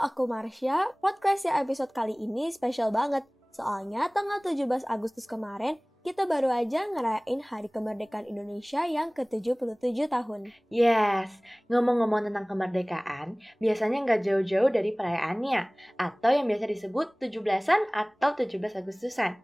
aku Marsha. Podcast ya episode kali ini spesial banget. Soalnya tanggal 17 Agustus kemarin, kita baru aja ngerayain Hari Kemerdekaan Indonesia yang ke-77 tahun. Yes, ngomong-ngomong tentang kemerdekaan, biasanya nggak jauh-jauh dari perayaannya, atau yang biasa disebut 17-an atau 17 Agustusan.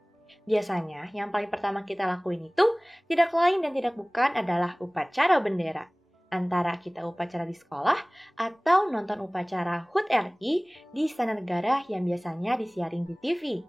Biasanya, yang paling pertama kita lakuin itu tidak lain dan tidak bukan adalah upacara bendera antara kita upacara di sekolah atau nonton upacara HUT RI di Istana Negara yang biasanya disiarin di TV.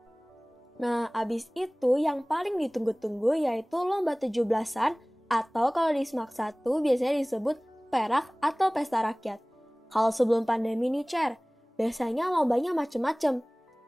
Nah, abis itu yang paling ditunggu-tunggu yaitu lomba 17-an atau kalau di SMAK 1 biasanya disebut perak atau pesta rakyat. Kalau sebelum pandemi nih, Cer, biasanya lombanya macem-macem.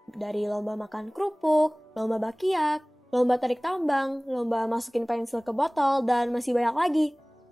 Dari lomba makan kerupuk, lomba bakiak, lomba tarik tambang, lomba masukin pensil ke botol, dan masih banyak lagi.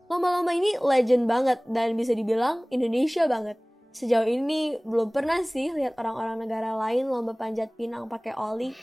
Lomba-lomba ini legend banget dan bisa dibilang Indonesia banget. Sejauh ini belum pernah sih lihat orang-orang negara lain lomba panjat pinang pakai oli.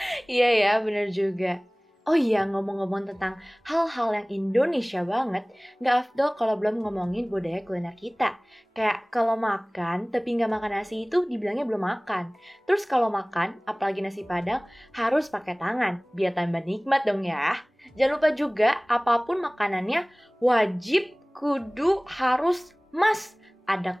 Iya ya, bener juga. Oh iya, ngomong-ngomong tentang hal-hal yang Indonesia banget, nggak afdol kalau belum ngomongin budaya kuliner kita. Kayak kalau makan, tapi nggak makan nasi itu dibilangnya belum makan. Terus kalau makan, apalagi nasi padang, harus pakai tangan, biar tambah nikmat dong ya. Jangan lupa juga, apa pun makanannya, wajib, kudu, harus, mas, ada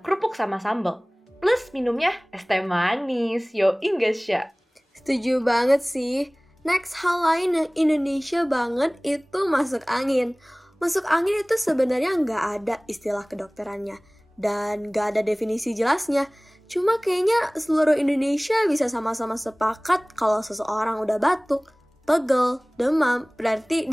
kerupuk sama sambal. Plus minumnya es teh manis, yo inggris ya. Setuju banget sih. Next hal lain yang Indonesia banget itu masuk angin. Masuk angin itu sebenarnya nggak ada istilah kedokterannya dan nggak ada definisi jelasnya. Cuma kayaknya seluruh Indonesia bisa sama-sama sepakat kalau seseorang udah batuk, pegel, demam, berarti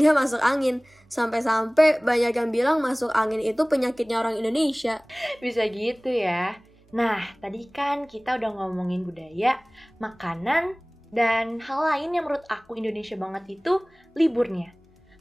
dia masuk angin. Sampai-sampai banyak yang bilang masuk angin itu penyakitnya orang Indonesia. Bisa gitu ya. Nah, tadi kan kita udah ngomongin budaya, makanan, dan hal lain yang menurut aku Indonesia banget itu liburnya.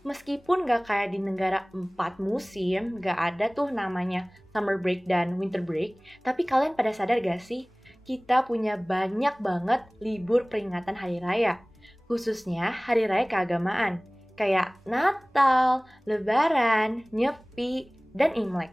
Meskipun gak kayak di negara empat musim, gak ada tuh namanya summer break dan winter break, tapi kalian pada sadar gak sih? Kita punya banyak banget libur peringatan hari raya, khususnya hari raya keagamaan, kayak Natal, Lebaran, Nyepi, dan Imlek.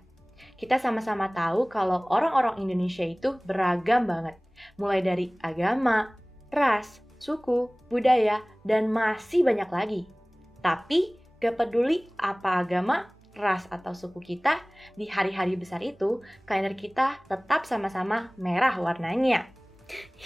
Kita sama-sama tahu kalau orang-orang Indonesia itu beragam banget, mulai dari agama, ras, suku, budaya, dan masih banyak lagi. Tapi, gak peduli apa agama, ras, atau suku kita, di hari-hari besar itu, kalender kita tetap sama-sama merah warnanya.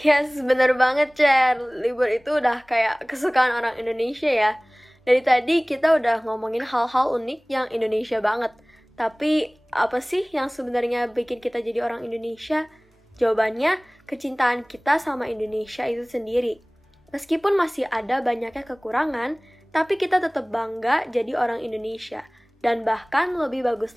Yes, bener banget, Cer. Libur itu udah kayak kesukaan orang Indonesia ya. Dari tadi kita udah ngomongin hal-hal unik yang Indonesia banget. Tapi, apa sih yang sebenarnya bikin kita jadi orang Indonesia? Jawabannya, kecintaan kita sama Indonesia itu sendiri. Meskipun masih ada banyaknya kekurangan, tapi kita tetap bangga jadi orang Indonesia. Dan bahkan lebih bagus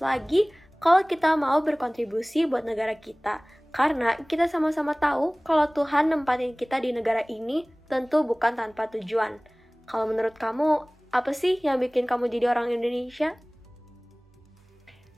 lagi kalau kita mau berkontribusi buat negara kita. Karena kita sama-sama tahu kalau Tuhan nempatin kita di negara ini tentu bukan tanpa tujuan. Kalau menurut kamu, apa sih yang bikin kamu jadi orang Indonesia?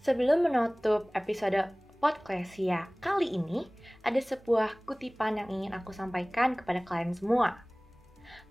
Sebelum menutup episode podcast ya kali ini, ada sebuah kutipan yang ingin aku sampaikan kepada kalian semua.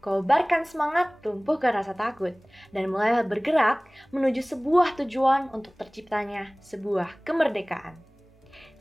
Kobarkan semangat, tumpuhkan rasa takut, dan mulailah bergerak menuju sebuah tujuan untuk terciptanya sebuah kemerdekaan.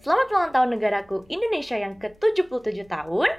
Selamat ulang tahun negaraku Indonesia yang ke-77 tahun.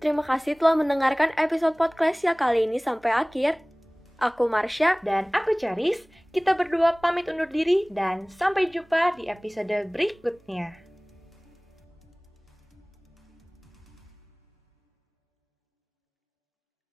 Terima kasih telah mendengarkan episode podcast ya kali ini sampai akhir. Aku Marsha dan aku Charis. Kita berdua pamit undur diri dan sampai jumpa di episode berikutnya.